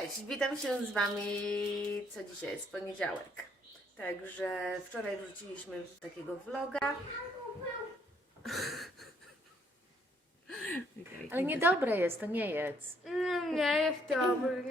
Cześć, witam się z Wami, co dzisiaj jest poniedziałek. Także wczoraj wrzuciliśmy takiego vloga. Ale niedobre jest, to nie jedz. Mm, Nie jest dobre.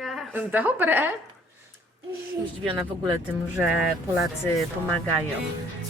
Dobre. Zdziwiona w ogóle tym, że Polacy pomagają.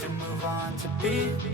to move on to be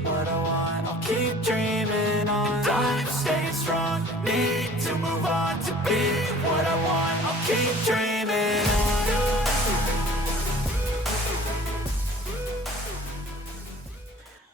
what I want. I'll keep dreaming on. I'm staying strong. Need to move on to be what I want.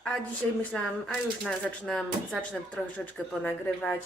A dzisiaj myślałam, a już na, zaczynam, zacznę troszeczkę ponagrywać.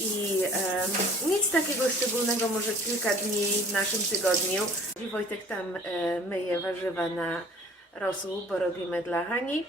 I em, nic takiego szczególnego, może kilka dni w naszym tygodniu. I Wojtek tam e, myje warzywa na rosół, bo robimy dla Hani.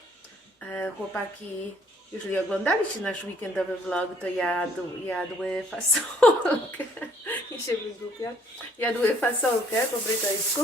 E, chłopaki, jeżeli oglądaliście nasz weekendowy vlog, to jadł, jadły fasolkę. I się wygłupia. Jadły fasolkę po brytyjsku.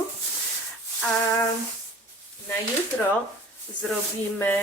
A na jutro zrobimy,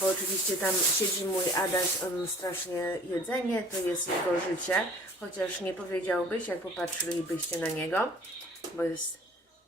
bo oczywiście tam siedzi mój Adaś, on strasznie jedzenie, to jest jego życie, chociaż nie powiedziałbyś, jak popatrzylibyście na niego, bo jest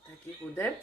taki chudy.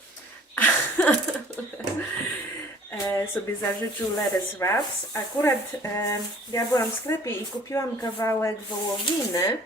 e, sobie zażyczył lettuce wraps. Akurat e, ja byłam w sklepie i kupiłam kawałek wołowiny,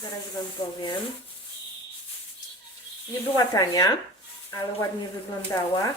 zaraz Wam powiem. Nie była tania, ale ładnie wyglądała.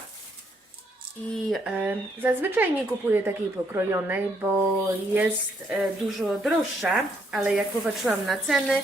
I e, zazwyczaj nie kupuję takiej pokrojonej, bo jest e, dużo droższa, ale jak popatrzyłam na ceny,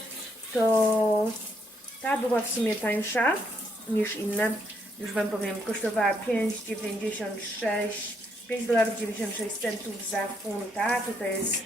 to ta była w sumie tańsza niż inne. Już Wam powiem, kosztowała 5,96 5 dolarów 96 centów za funta. Tutaj jest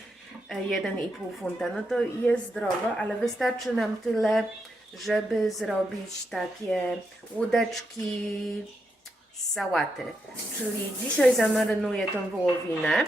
e, 1,5 funta. No to jest drogo, ale wystarczy nam tyle, żeby zrobić takie łódeczki z sałaty. Czyli dzisiaj zamarynuję tą wołowinę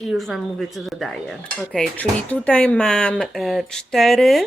i już Wam mówię, co dodaję. Ok, czyli tutaj mam e, cztery,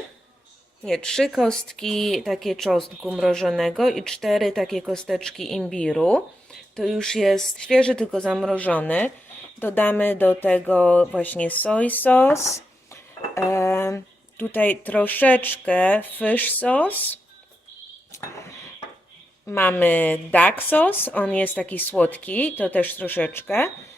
nie, trzy kostki takie czosnku mrożonego i cztery takie kosteczki imbiru. To już jest świeży, tylko zamrożony. Dodamy do tego właśnie soy sauce. E, tutaj troszeczkę fish sauce. Mamy duck sauce, on jest taki słodki, to też troszeczkę.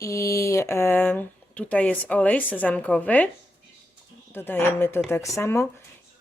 I e, tutaj jest olej sezamkowy, dodajemy to tak samo.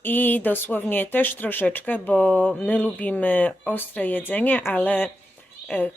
I dosłownie też troszeczkę, bo my lubimy ostre jedzenie, ale e,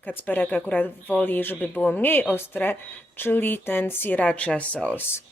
Kacperek akurat woli, żeby było mniej ostre, czyli ten sriracha sauce.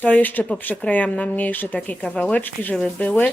To jeszcze poprzekrajam na mniejsze takie kawałeczki, żeby były.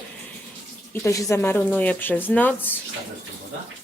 I to się zamarynuje przez noc.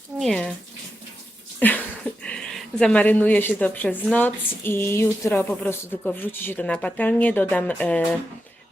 Nie. Zamarynuje się to przez noc i jutro po prostu tylko wrzuci się to na patelnię. Dodam, e,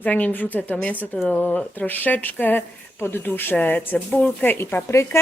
zanim wrzucę to mięso, to troszeczkę podduszę cebulkę i paprykę,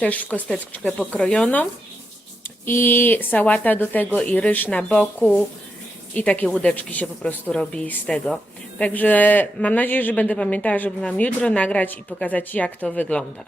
też w kosteczkę pokrojoną. I sałata do tego i ryż na boku. I takie łódeczki się po prostu robi z tego. Także mam nadzieję, że będę pamiętała, żeby Wam jutro nagrać i pokazać, jak to wygląda.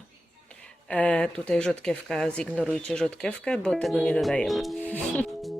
E, tutaj rzodkiewka, zignorujcie rzodkiewkę, bo tego nie dodajemy.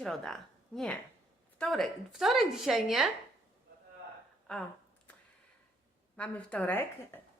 środa. Nie. Wtorek. Wtorek dzisiaj, nie? O. Mamy wtorek.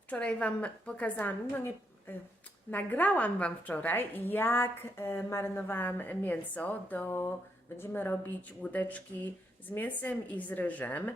Wczoraj Wam pokazałam, no nie, y, nagrałam Wam wczoraj, jak y, marynowałam mięso. Do, będziemy robić łódeczki z mięsem i z ryżem.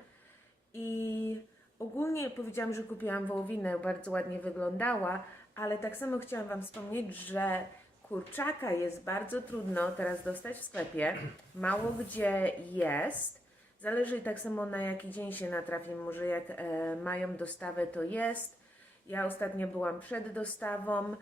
I ogólnie powiedziałam, że kupiłam wołowinę, bardzo ładnie wyglądała, ale tak samo chciałam Wam wspomnieć, że kurczaka jest bardzo trudno teraz dostać w sklepie. Mało gdzie jest. Zależy tak samo na jaki dzień się natrafi. Może jak e, mają dostawę, to jest. Ja ostatnio byłam przed dostawą,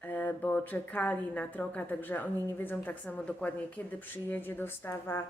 e, bo czekali na troka, także oni nie wiedzą tak samo dokładnie, kiedy przyjedzie dostawa.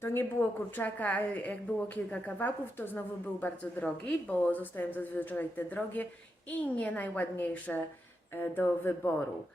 To nie było kurczaka, a jak było kilka kawałków, to znowu był bardzo drogi, bo zostają zazwyczaj te drogie i nie najładniejsze e, do wyboru.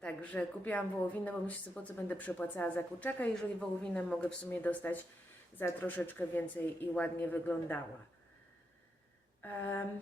Także kupiłam wołowinę, bo myślę po co będę przepłacała za kurczaka, jeżeli wołowinę mogę w sumie dostać za troszeczkę więcej i ładnie wyglądała.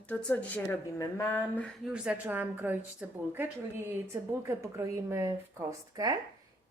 To co dzisiaj robimy? Mam, już zaczęłam kroić cebulkę, czyli cebulkę pokroimy w kostkę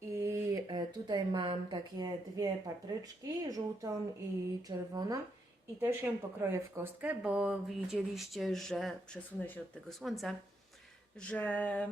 i e, tutaj mam takie dwie papryczki, żółtą i czerwoną i też ją pokroję w kostkę, bo widzieliście, że przesunę się od tego słońca, że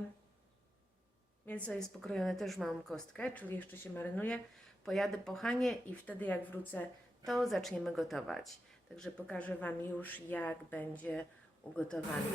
mięso jest pokrojone też małą kostkę, czyli jeszcze się marynuje. Pojadę po Hanie i wtedy jak wrócę, to zaczniemy gotować. Także pokażę Wam już, jak będzie ugotowany.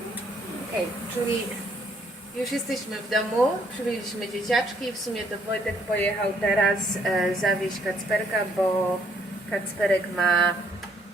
Ok, czyli już jesteśmy w domu, przywieźliśmy dzieciaczki. W sumie to Wojtek pojechał teraz e, zawieźć Kacperka, bo Kacperek ma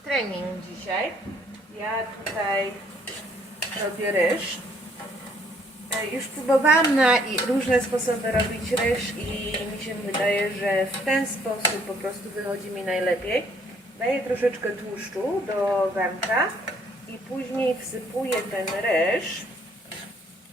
trening dzisiaj. Ja tutaj robię ryż. E, Już próbowałam na różne sposoby robić ryż i mi się wydaje, że w ten sposób po prostu wychodzi mi najlepiej. Daję troszeczkę tłuszczu do garnka i później wsypuję ten ryż.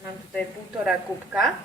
Mam tutaj półtora kubka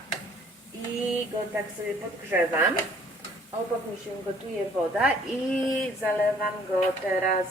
i go tak sobie podgrzewam. Obok mi się gotuje woda i zalewam go teraz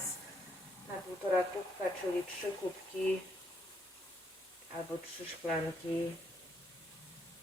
na półtora kubka, czyli trzy kubki albo trzy szklanki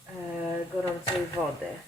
e, gorącej wody.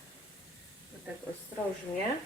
Tak ostrożnie.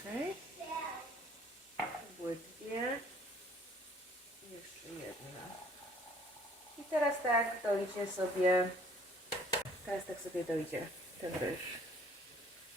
Okay. Były dwie. Jeszcze jedna. I teraz tak dojdzie sobie, teraz tak sobie dojdzie ten ryż.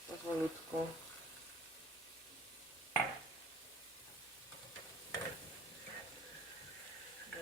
Powolutku.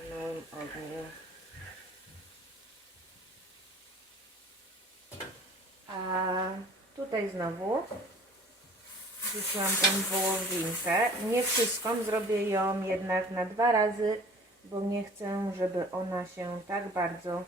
na małym ogniu. A tutaj znowu wrzuciłam tą wołowinkę. Nie wszystką, zrobię ją jednak na dwa razy, bo nie chcę, żeby ona się tak bardzo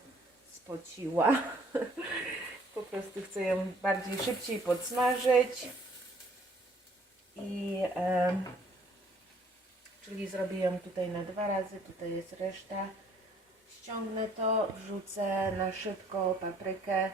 spociła. po prostu chcę ją bardziej szybciej podsmażyć. I Czyli zrobię ją tutaj na dwa razy, tutaj jest reszta. Ściągnę to, wrzucę na szybko paprykę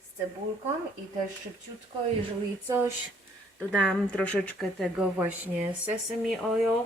z cebulką i też szybciutko, jeżeli coś, dodam troszeczkę tego właśnie sesame oil,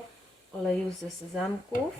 oleju ze sezamków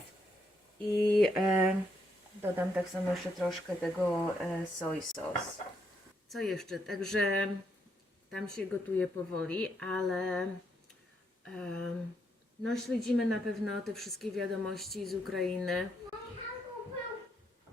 i e, dodam tak samo jeszcze troszkę tego e, soy sauce. Co jeszcze? Także tam się gotuje powoli, ale em, no śledzimy na pewno te wszystkie wiadomości z Ukrainy.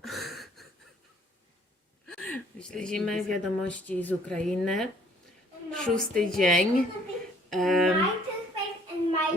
Śledzimy wiadomości z Ukrainy. Szósty dzień. Em,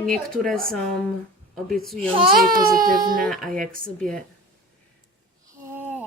niektóre są obiecujące i pozytywne, a jak sobie.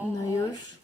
No już.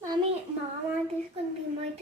Mama, be my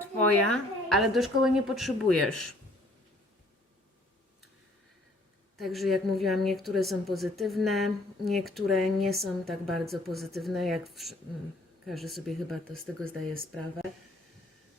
Twoja, ale do szkoły nie potrzebujesz. Także jak mówiłam, niektóre są pozytywne, niektóre nie są tak bardzo pozytywne, jak wsz- mm, każdy sobie chyba to z tego zdaje sprawę.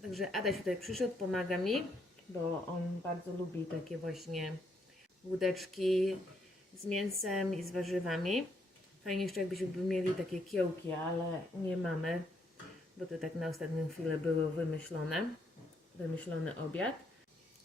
Także Adaś tutaj przyszedł, pomaga mi, bo on bardzo lubi takie właśnie łódeczki z mięsem i z warzywami. Fajnie jeszcze jakbyśmy mieli takie kiełki, ale nie mamy, bo to tak na ostatnią chwilę było wymyślone, wymyślony obiad.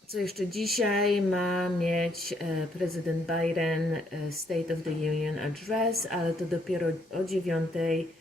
Co jeszcze dzisiaj ma mieć e, prezydent Biden e, State of the Union Address, ale to dopiero o dziewiątej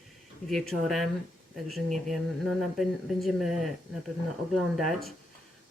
wieczorem, także nie wiem, no na, będziemy na pewno oglądać,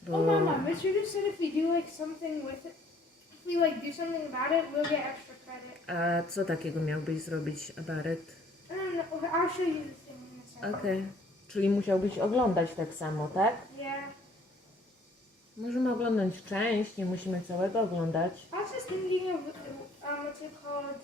bo Oh, Mama, just said if we do like something with it, if we like do something about it, we'll get extra credit. a co takiego miałbyś zrobić, Abaret? I don't know. I'll show you the thing in a second. Okej, czyli musiałbyś oglądać tak samo, tak? Możemy oglądać część, nie musimy całego oglądać. I was just thinking of um, what's it called?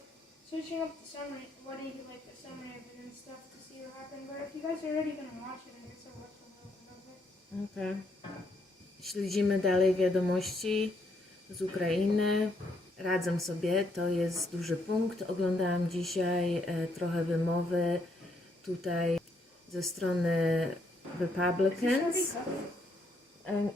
Searching up the summary, what do you like the summary of it and stuff to see what happened. But if you guys are already gonna watch it, I guess I'll watch a little bit of it. Okej. Śledzimy dalej wiadomości z Ukrainy. Radzę sobie, to jest duży punkt. Oglądałam dzisiaj e, trochę wymowy tutaj ze strony Republicans,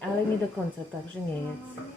ale nie do końca, także nie jest.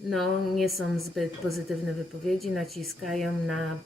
No, nie są zbyt pozytywne wypowiedzi, naciskają na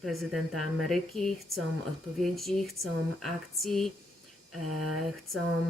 prezydenta Ameryki, chcą odpowiedzi, chcą akcji, e, chcą.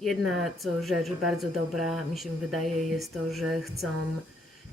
Jedna co rzecz bardzo dobra mi się wydaje jest to, że chcą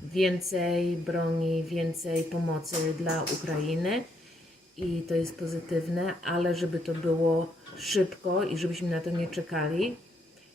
więcej broni, więcej pomocy dla Ukrainy i to jest pozytywne, ale żeby to było szybko i żebyśmy na to nie czekali.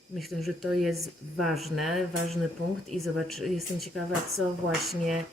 Myślę, że to jest ważne, ważny punkt i zobacz, jestem ciekawa, co właśnie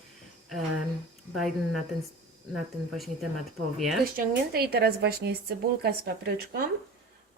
Biden na ten, na ten właśnie temat powie. To ściągnięte i teraz właśnie jest cebulka z papryczką.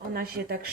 Ona się tak,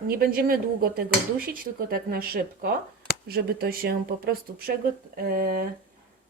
nie będziemy długo tego dusić, tylko tak na szybko, żeby to się po prostu przegot... E,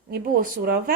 nie było surowe,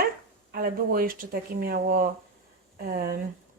ale było jeszcze takie miało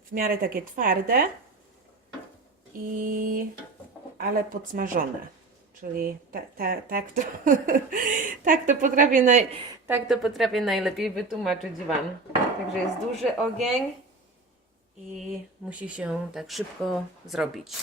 w miarę takie twarde i ale podsmażone. Czyli ta, ta, tak, to, tak, to potrafię naj, tak to potrafię najlepiej wytłumaczyć Wam. Także jest duży ogień i musi się tak szybko zrobić.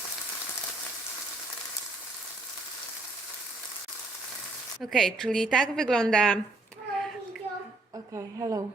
Ok, czyli tak wygląda. Okej, hello.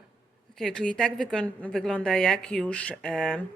Okej, czyli tak wyglą- wygląda, jak już e,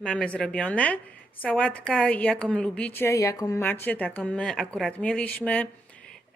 mamy zrobione. Sałatka, jaką lubicie, jaką macie, taką my akurat mieliśmy.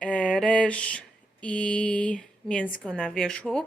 E, ryż i mięsko na wierzchu.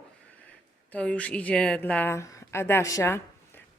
To już idzie dla Adasia,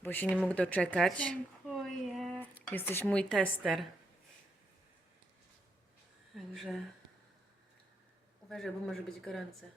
bo się nie mógł doczekać. Dziękuję. Jesteś mój tester. Także uważaj, bo może być gorące.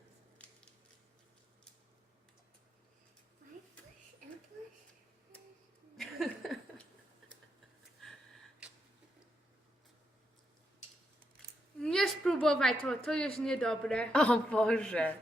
Nie spróbować to, to jest niedobre. O Boże,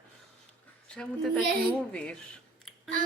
czemu ty tak mówisz?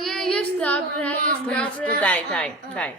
Nie jest dobre, jest To dobre. tu, daj, daj, daj.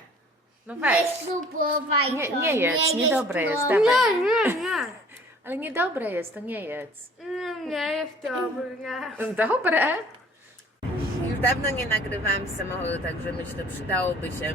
No weź. spróbowaj Nie, to. nie jedz, niedobre jest, spróbuj. dawaj. Nie, nie. Ale niedobre jest, to nie jedz. Nie, nie jest dobre. Dobre. Już dawno nie nagrywałam z samochodu, także myślę, przydałoby się.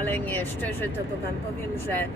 Ale nie, szczerze to bo Wam powiem, że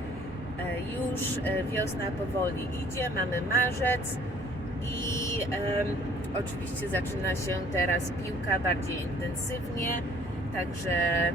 już e, wiosna powoli idzie, mamy marzec i oczywiście zaczyna się teraz piłka bardziej intensywnie, także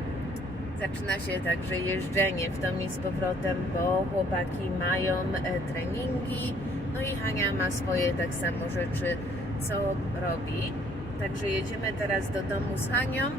zaczyna się także jeżdżenie w tom i z powrotem, bo chłopaki mają e, treningi, no i Hania ma swoje tak samo rzeczy, co robi. Także jedziemy teraz do domu z Hanią,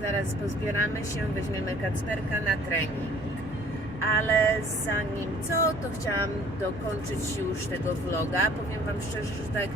zaraz pozbieramy się, weźmiemy Kacperka na trening. Ale zanim co, to chciałam dokończyć już tego vloga. Powiem Wam szczerze, że tak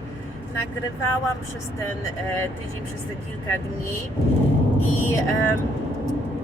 nagrywałam przez ten e, tydzień, przez te kilka dni i em,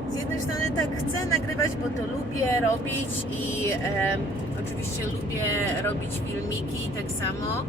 z jednej strony tak chcę nagrywać, bo to lubię robić i em, oczywiście lubię robić filmiki tak samo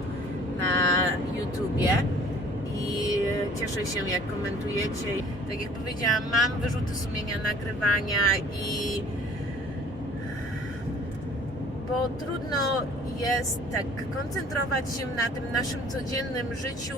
na YouTubie i cieszę się jak komentujecie. Tak jak powiedziałam, mam wyrzuty sumienia nagrywania i bo trudno jest tak koncentrować się na tym naszym codziennym życiu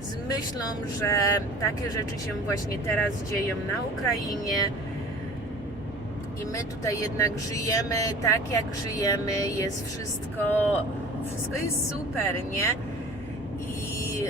z myślą, że takie rzeczy się właśnie teraz dzieją na Ukrainie. I my tutaj jednak żyjemy tak jak żyjemy, jest wszystko, wszystko jest super, nie? I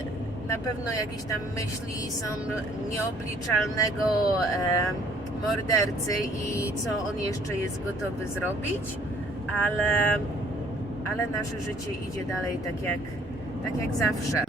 na pewno jakieś tam myśli są nieobliczalnego e, mordercy i co on jeszcze jest gotowy zrobić, ale, ale nasze życie idzie dalej tak jak, tak jak zawsze.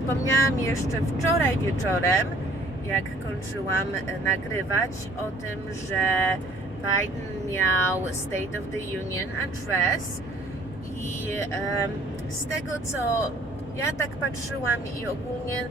Wspomniałam jeszcze wczoraj wieczorem, jak kończyłam e, nagrywać, o tym, że Biden miał State of the Union Address i z tego co ja tak patrzyłam i ogólnie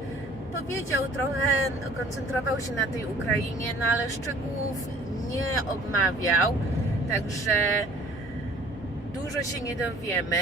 powiedział trochę, koncentrował się na tej Ukrainie, no ale szczegółów nie obmawiał, także dużo się nie dowiemy.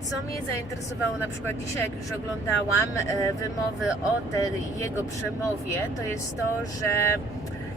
co mnie zainteresowało na przykład dzisiaj, jak już oglądałam e, wymowy o tej jego przemowie, to jest to, że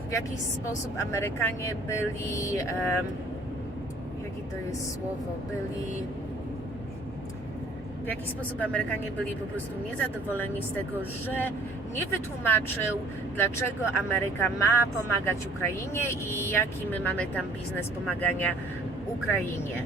w jakiś sposób Amerykanie byli, em, jakie to jest słowo, byli w jaki sposób Amerykanie byli po prostu niezadowoleni z tego, że nie wytłumaczył, dlaczego Ameryka ma pomagać Ukrainie i jaki my mamy tam biznes pomagania Ukrainie.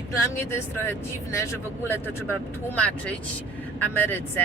I dla mnie to jest trochę dziwne, że w ogóle to trzeba tłumaczyć Ameryce.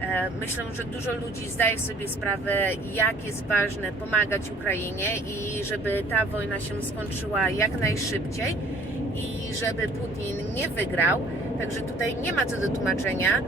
E, Myślę, że dużo ludzi zdaje sobie sprawę, jak jest ważne pomagać Ukrainie i żeby ta wojna się skończyła jak najszybciej i żeby Putin nie wygrał. Także tutaj nie ma co do tłumaczenia.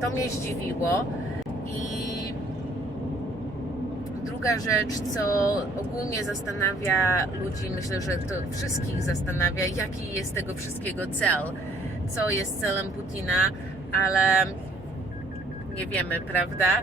To mnie zdziwiło. I druga rzecz, co ogólnie zastanawia ludzi, myślę, że to wszystkich zastanawia, jaki jest tego wszystkiego cel. Co jest celem Putina, ale nie wiemy, prawda?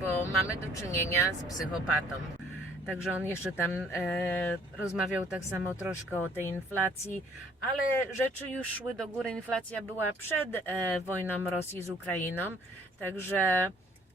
Bo mamy do czynienia z psychopatą. Także on jeszcze tam e, rozmawiał tak samo troszkę o tej inflacji, ale rzeczy już szły do góry. Inflacja była przed e, wojną Rosji z Ukrainą, także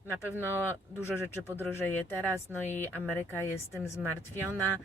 na pewno dużo rzeczy podrożeje teraz. No i Ameryka jest tym zmartwiona,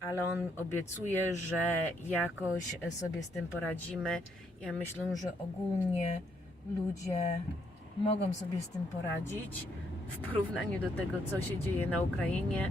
ale on obiecuje, że jakoś sobie z tym poradzimy. Ja myślę, że ogólnie ludzie mogą sobie z tym poradzić w porównaniu do tego, co się dzieje na Ukrainie.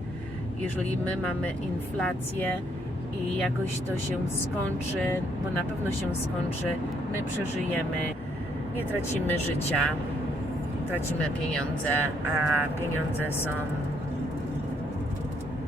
Jeżeli my mamy inflację i jakoś to się skończy, bo na pewno się skończy, my przeżyjemy, nie tracimy życia, tracimy pieniądze, a pieniądze są.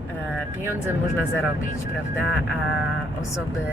e, Pieniądze można zarobić, prawda? A osoby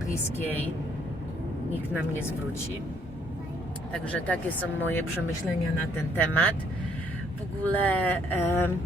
bliskiej nikt nam nie zwróci. Także takie są moje przemyślenia na ten temat. W ogóle em,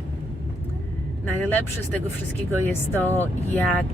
najlepsze z tego wszystkiego jest to, jak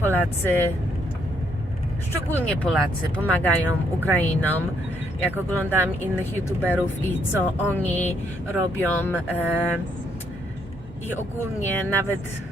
Polacy, szczególnie Polacy, pomagają Ukrainom. Jak oglądam innych youtuberów i co oni robią, e, i ogólnie nawet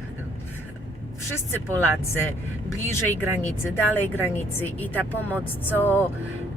wszyscy Polacy bliżej granicy, dalej granicy i ta pomoc, co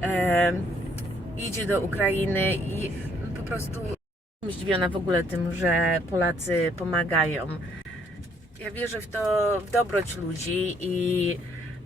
e, idzie do Ukrainy i po prostu jestem zdziwiona w ogóle tym, że Polacy pomagają. Ja wierzę w to, w dobroć ludzi i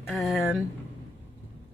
em,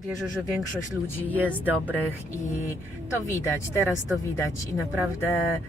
wierzę, że większość ludzi jest dobrych i to widać, teraz to widać i naprawdę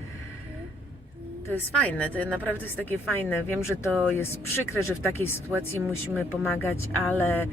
to jest fajne, to naprawdę jest takie fajne. Wiem, że to jest przykre, że w takiej sytuacji musimy pomagać, ale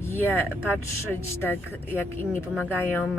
je, patrzeć tak, jak inni pomagają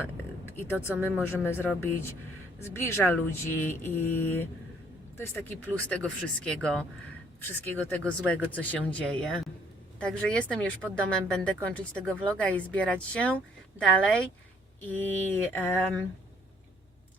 i to, co my możemy zrobić, zbliża ludzi i to jest taki plus tego wszystkiego, wszystkiego tego złego, co się dzieje. Także jestem już pod domem, będę kończyć tego vloga i zbierać się dalej i em,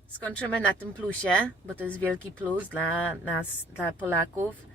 skończymy na tym plusie, bo to jest wielki plus dla nas, dla Polaków.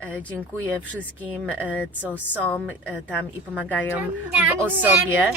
E, Dziękuję wszystkim, e, co są e, tam i pomagają w osobie,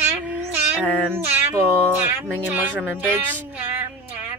em, bo my nie możemy być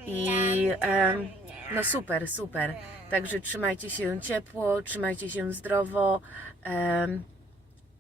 i em, no super, super. Także trzymajcie się ciepło, trzymajcie się zdrowo. Em,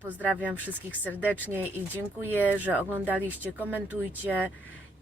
Pozdrawiam wszystkich serdecznie i dziękuję, że oglądaliście. Komentujcie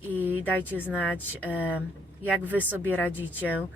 i dajcie znać, e, jak Wy sobie radzicie.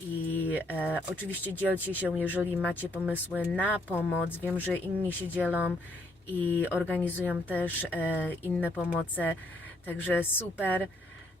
I e, oczywiście dzielcie się, jeżeli macie pomysły na pomoc. Wiem, że inni się dzielą i organizują też e, inne pomoce. Także super.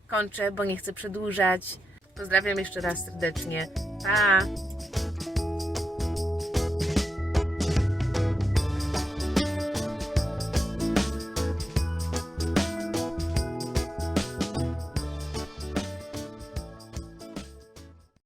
Kończę, bo nie chcę przedłużać. Pozdrawiam jeszcze raz serdecznie. Pa!